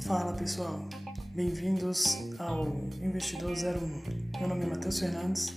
Fala pessoal, bem-vindos ao Investidor 01. Meu nome é Matheus Fernandes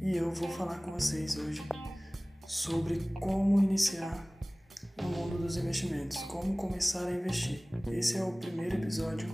e eu vou falar com vocês hoje sobre como iniciar no mundo dos investimentos, como começar a investir. Esse é o primeiro episódio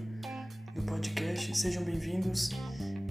do podcast. Sejam bem-vindos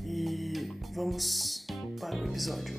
e vamos para o episódio.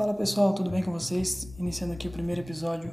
Fala pessoal, tudo bem com vocês? Iniciando aqui o primeiro episódio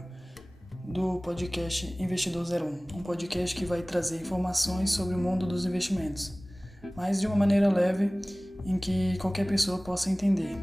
do podcast Investidor 01, um podcast que vai trazer informações sobre o mundo dos investimentos, mas de uma maneira leve em que qualquer pessoa possa entender.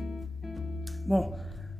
Bom,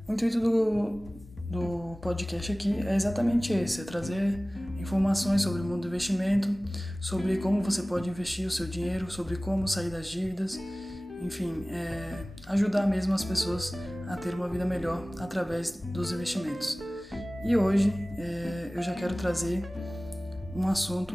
o intuito do, do podcast aqui é exatamente esse: é trazer informações sobre o mundo do investimento, sobre como você pode investir o seu dinheiro, sobre como sair das dívidas, enfim, é, ajudar mesmo as pessoas a ter uma vida melhor através dos investimentos. E hoje é, eu já quero trazer um assunto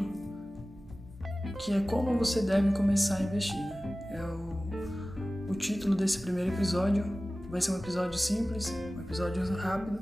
que é como você deve começar a investir. É o, o título desse primeiro episódio. Vai ser um episódio simples, um episódio rápido,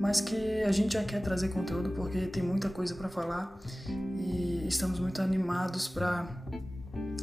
mas que a gente já quer trazer conteúdo porque tem muita coisa para falar e estamos muito animados para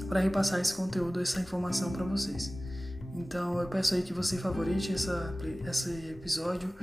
para repassar esse conteúdo, essa informação para vocês. Então eu peço aí que você favorite essa, esse episódio,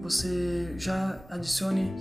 você já adicione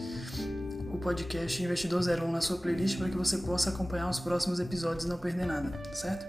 o podcast Investidor 01 na sua playlist para que você possa acompanhar os próximos episódios e não perder nada, certo?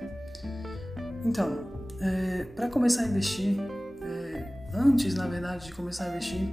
Então, é, para começar a investir, é, antes na verdade de começar a investir,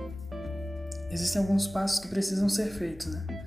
existem alguns passos que precisam ser feitos, né?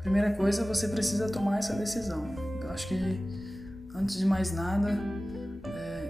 Primeira coisa, você precisa tomar essa decisão. Eu acho que antes de mais nada,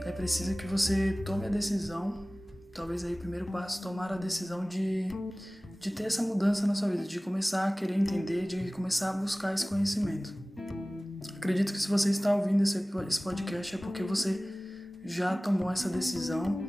é preciso que você tome a decisão, talvez aí o primeiro passo, tomar a decisão de, de ter essa mudança na sua vida, de começar a querer entender, de começar a buscar esse conhecimento. Acredito que se você está ouvindo esse, esse podcast é porque você já tomou essa decisão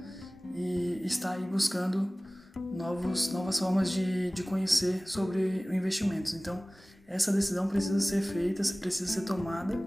e está aí buscando novos, novas formas de, de conhecer sobre investimentos. Então, essa decisão precisa ser feita, precisa ser tomada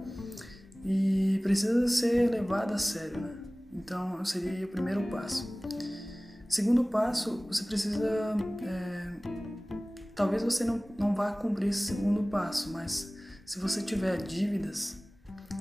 e precisa ser levada a sério, né? Então, seria o primeiro passo. Segundo passo, você precisa. É, talvez você não, não vá cumprir esse segundo passo, mas se você tiver dívidas,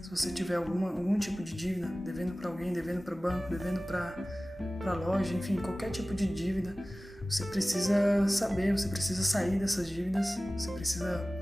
se você tiver alguma, algum tipo de dívida, devendo para alguém, devendo para banco, devendo para loja, enfim, qualquer tipo de dívida, você precisa saber, você precisa sair dessas dívidas, você precisa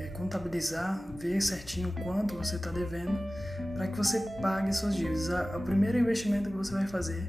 é, contabilizar, ver certinho quanto você está devendo, para que você pague suas dívidas. O primeiro investimento que você vai fazer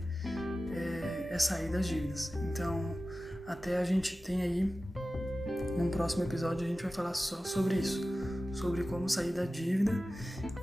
é, é sair das dívidas. Então, até a gente tem aí, num próximo episódio, a gente vai falar só sobre isso, sobre como sair da dívida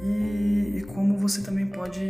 e, e como você também pode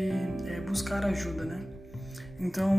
é, buscar ajuda, né? Então,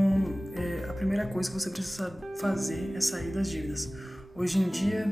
é, a primeira coisa que você precisa fazer é sair das dívidas. Hoje em dia,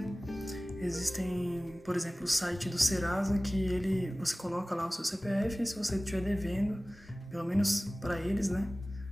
Existem, por exemplo, o site do Serasa que ele você coloca lá o seu CPF e se você estiver devendo, pelo menos para eles, né?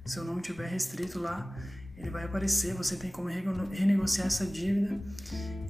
Se o nome estiver restrito lá, ele vai aparecer, você tem como renegociar essa dívida.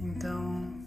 Então,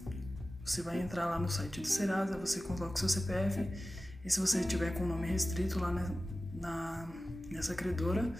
você vai entrar lá no site do Serasa, você coloca o seu CPF e se você estiver com o nome restrito lá na, na nessa credora,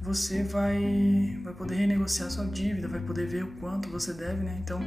você vai, vai poder renegociar sua dívida, vai poder ver o quanto você deve, né? Então,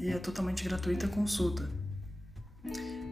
e é totalmente gratuita a consulta.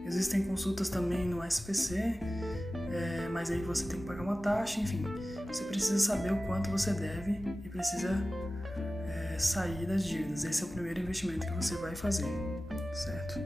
Existem consultas também no SPC, é, mas aí você tem que pagar uma taxa, enfim. Você precisa saber o quanto você deve e precisa é, sair das dívidas. Esse é o primeiro investimento que você vai fazer, certo?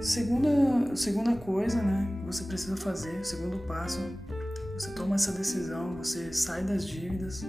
Segunda, segunda coisa, né, que você precisa fazer, segundo passo, você toma essa decisão, você sai das dívidas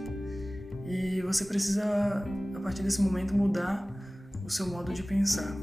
e você precisa, a partir desse momento, mudar o seu modo de pensar.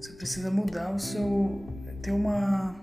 Você precisa mudar o seu. ter uma,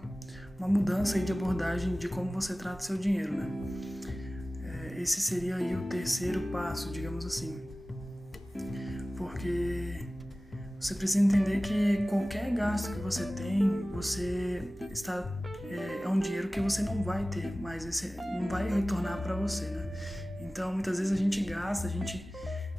uma mudança aí de abordagem de como você trata o seu dinheiro, né? É, esse seria aí o terceiro passo, digamos assim. Porque você precisa entender que qualquer gasto que você tem, você está é, é um dinheiro que você não vai ter mais, esse, não vai retornar para você, né? Então, muitas vezes a gente gasta, a gente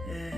é,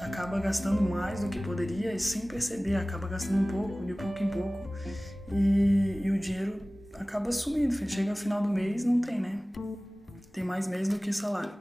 acaba gastando mais do que poderia e sem perceber, acaba gastando um pouco, de pouco em pouco, e, e o dinheiro acaba sumindo. Chega no final do mês, não tem, né? Tem mais mês do que salário.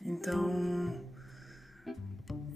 Então,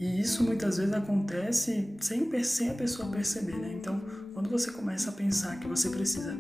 e isso muitas vezes acontece sem, sem a pessoa perceber, né? Então, quando você começa a pensar que você precisa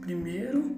primeiro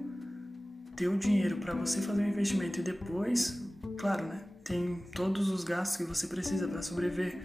ter o dinheiro para você fazer um investimento e depois, claro, né? Tem todos os gastos que você precisa para sobreviver,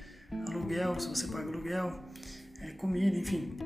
aluguel, se você paga aluguel, é, comida, enfim.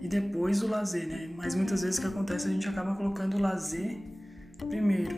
E depois o lazer, né? Mas muitas vezes o que acontece a gente acaba colocando o lazer primeiro.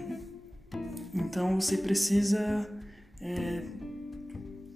Então você precisa é,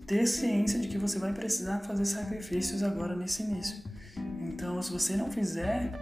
ter ciência de que você vai precisar fazer sacrifícios agora nesse início. Então, se você não fizer,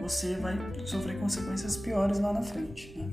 você vai sofrer consequências piores lá na frente. Né?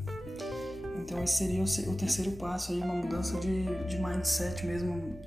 Então, esse seria o, terceiro passo aí, uma mudança de, de mindset mesmo,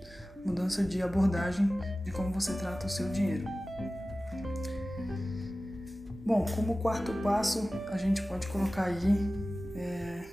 mudança de abordagem de como você trata o seu dinheiro. Bom, como quarto passo, a gente pode colocar aí é,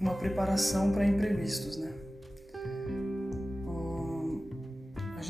uma preparação para imprevistos, né?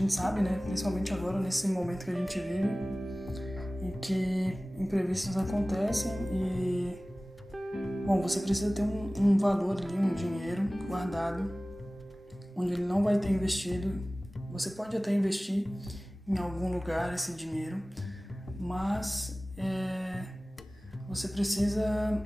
Gente sabe, né, principalmente agora nesse momento que a gente vive, em que imprevistos acontecem e bom, você precisa ter um, um valor ali, um dinheiro guardado, onde ele não vai ter investido. Você pode até investir em algum lugar esse dinheiro, mas é, você precisa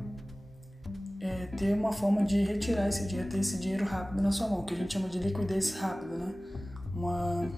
é, ter uma forma de retirar esse dinheiro, ter esse dinheiro rápido na sua mão, que a gente chama de liquidez rápida, né? Uma,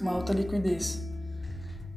uma alta liquidez,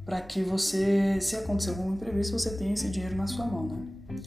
para que você, se acontecer algum imprevisto, você tenha esse dinheiro na sua mão, né?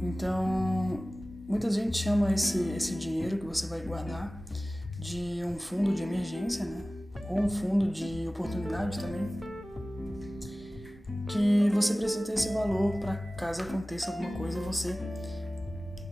Então, muita gente chama esse, esse dinheiro que você vai guardar de um fundo de emergência, né? Ou um fundo de oportunidade também, que você precisa ter esse valor para caso aconteça alguma coisa você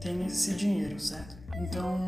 tenha esse dinheiro, certo? Então,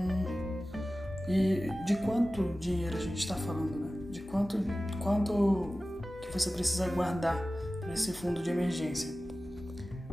e de quanto dinheiro a gente está falando, né? De quanto, quanto que você precisa guardar para esse fundo de emergência?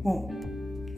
Bom,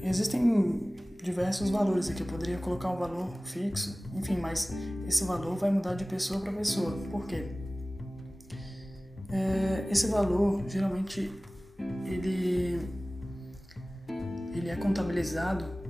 existem diversos valores aqui. Eu poderia colocar um valor fixo, enfim, mas esse valor vai mudar de pessoa para pessoa. Por quê? É, esse valor geralmente ele, ele é contabilizado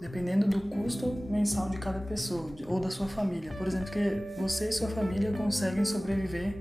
dependendo do custo mensal de cada pessoa ou da sua família. Por exemplo, que você e sua família conseguem sobreviver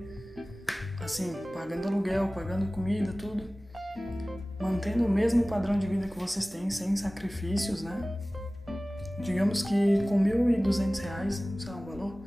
assim, pagando aluguel, pagando comida, tudo, mantendo o mesmo padrão de vida que vocês têm, sem sacrifícios, né? Digamos que com R$ 1.200, sei lá, um valor,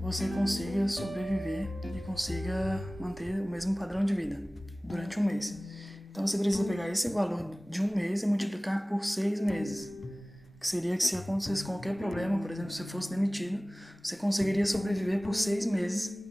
você consiga sobreviver e consiga manter o mesmo padrão de vida durante um mês. Então você precisa pegar esse valor de um mês e multiplicar por seis meses. Que seria que se acontecesse qualquer problema, por exemplo, se fosse demitido, você conseguiria sobreviver por seis meses,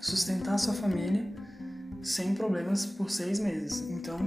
sustentar sua família sem problemas por seis meses. Então,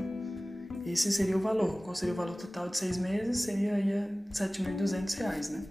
esse seria o valor. Qual seria o valor total de seis meses? Seria aí R$ 7.200, né?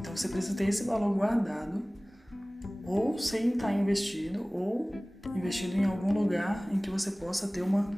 Então, você precisa ter esse valor guardado, ou sem estar investido, ou investido em algum lugar em que você possa ter uma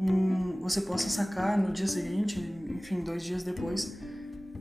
um, você possa sacar no dia seguinte, enfim, dois dias depois,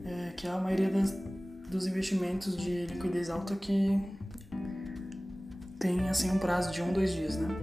é, que é a maioria das, dos investimentos de liquidez alta que tem assim um prazo de um, dois dias, né?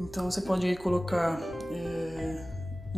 Então você pode colocar é,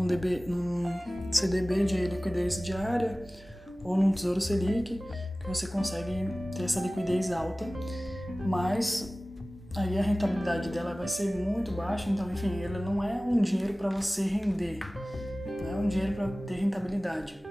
DB, num CDB de liquidez diária ou num Tesouro Selic, que você consegue ter essa liquidez alta, mas aí a rentabilidade dela vai ser muito baixa, então enfim, ela não é um dinheiro para você render, não é um dinheiro para ter rentabilidade,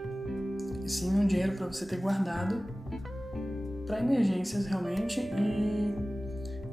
e sim um dinheiro para você ter guardado para emergências realmente e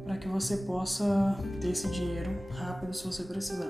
para que você possa ter esse dinheiro rápido se você precisar.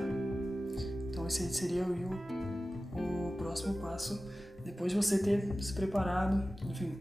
Então esse seria o, o próximo passo, depois de você ter se preparado, enfim,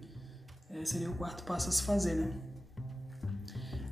é, seria o quarto passo a se fazer, né?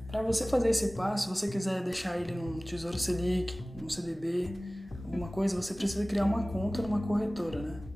Para você fazer esse passo, se você quiser deixar ele num Tesouro Selic, num CDB, alguma coisa, você precisa criar uma conta numa corretora, né?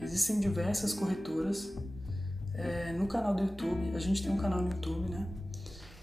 Existem diversas corretoras. É, no canal do YouTube, a gente tem um canal no YouTube, né?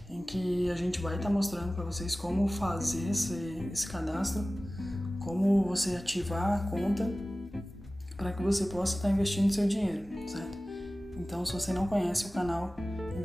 Em que a gente vai estar tá mostrando para vocês como fazer esse, esse cadastro, como você ativar a conta para que você possa estar tá investindo seu dinheiro, certo? Então, se você não conhece o canal,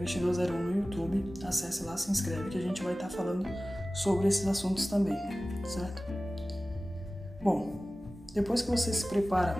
Investidor 01 no YouTube. Acesse lá, se inscreve que a gente vai estar falando sobre esses assuntos também, certo? Bom, depois que você se prepara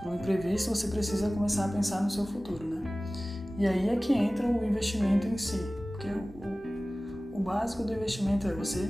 para o imprevisto, você precisa começar a pensar no seu futuro, né? E aí é que entra o investimento em si, porque o, o básico do investimento é você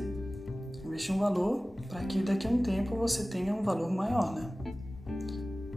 investir um valor para que daqui a um tempo você tenha um valor maior, né?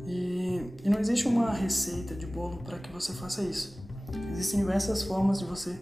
E, e não existe uma receita de bolo para que você faça isso. Existem diversas formas de você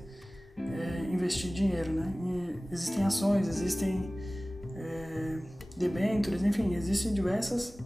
é, investir dinheiro, né? E existem ações, existem é, debêntures, enfim, existem diversas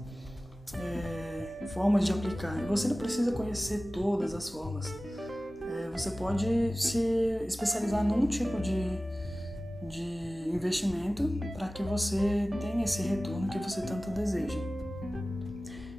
é, formas de aplicar. E você não precisa conhecer todas as formas. É, você pode se especializar num tipo de, de investimento para que você tenha esse retorno que você tanto deseja.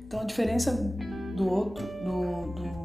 Então a diferença do outro, do, do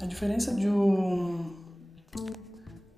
a diferença de um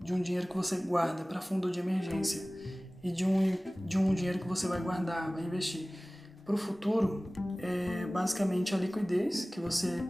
de um dinheiro que você guarda para fundo de emergência e de um, de um dinheiro que você vai guardar, vai investir para o futuro, é basicamente a liquidez que você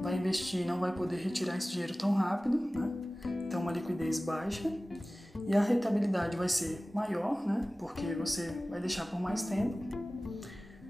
vai investir e não vai poder retirar esse dinheiro tão rápido, né? Então, uma liquidez baixa e a rentabilidade vai ser maior, né? Porque você vai deixar por mais tempo.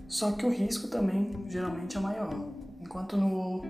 Só que o risco também geralmente é maior. Enquanto no,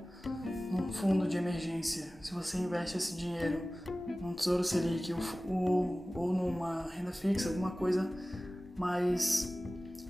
no fundo de emergência, se você investe esse dinheiro num tesouro Selic ou, ou, numa renda fixa, alguma coisa mais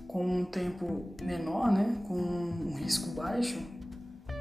com um tempo menor, né, com um risco baixo,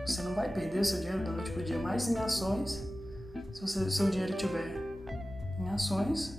você não vai perder o seu dinheiro da noite para o dia, mais em ações, se o seu dinheiro estiver em ações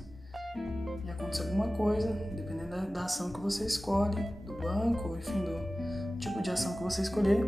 e acontecer alguma coisa, dependendo da, da ação que você escolhe, do banco, enfim, do tipo de ação que você escolher,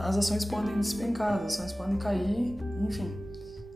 as ações podem despencar, as ações podem cair, enfim.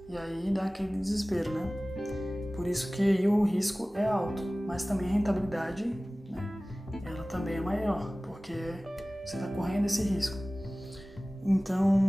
E aí dá aquele desespero, né? Por isso que o risco é alto, mas também a rentabilidade, também é maior, porque você está correndo esse risco. Então,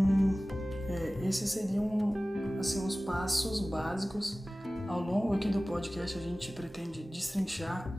é, esses seriam assim os passos básicos. Ao longo aqui do podcast a gente pretende destrinchar,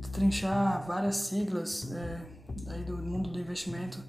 destrinchar várias siglas é, aí do mundo do investimento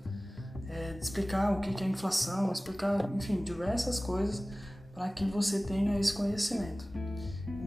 é, explicar o que é inflação, explicar, enfim, diversas coisas para que você tenha esse conhecimento.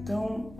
Então,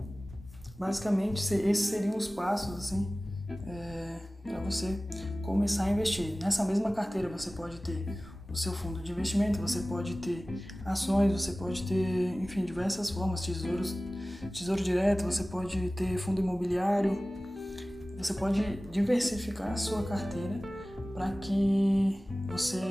basicamente, esses seriam os passos assim é, para você começar a investir. Nessa mesma carteira você pode ter o seu fundo de investimento, você pode ter ações, você pode ter, enfim, diversas formas, tesouros, tesouro direto, você pode ter fundo imobiliário, você pode diversificar a sua carteira para que você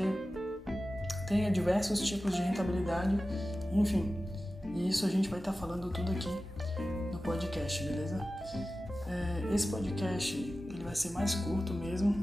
tenha diversos tipos de rentabilidade, enfim. E isso a gente vai estar tá falando tudo aqui no podcast, beleza? É, esse podcast vai ser mais curto mesmo.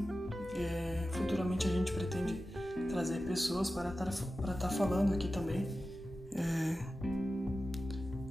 É, futuramente a gente pretende trazer pessoas para estar para falando aqui também é,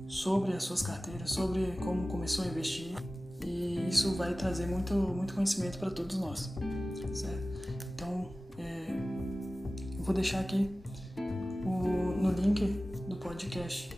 sobre as suas carteiras, sobre como começou a investir e isso vai trazer muito muito conhecimento para todos nós, certo? vou deixar aqui o, no link do podcast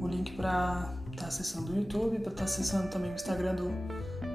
o link para estar tá acessando o YouTube, para estar tá acessando também o Instagram do,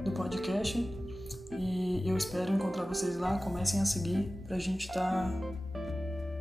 do podcast. E eu espero encontrar vocês lá. Comecem a seguir para a gente estar tá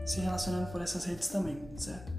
se relacionando por essas redes também, certo?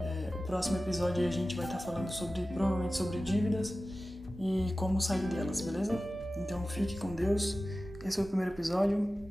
É, o próximo episódio a gente vai estar tá falando sobre, provavelmente sobre dívidas e como sair delas, beleza? Então fique com Deus. Esse foi o primeiro episódio.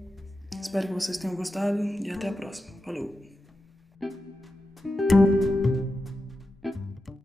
Espero que vocês tenham gostado e até a próxima. Falou!